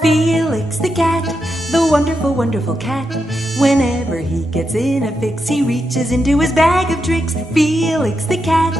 Felix the cat, the wonderful, wonderful cat. Whenever he gets in a fix, he reaches into his bag of tricks. Felix the cat,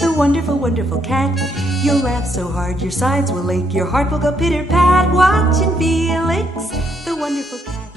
the wonderful, wonderful cat. You'll laugh so hard your sides will ache, your heart will go pitter pat watching Felix the wonderful cat.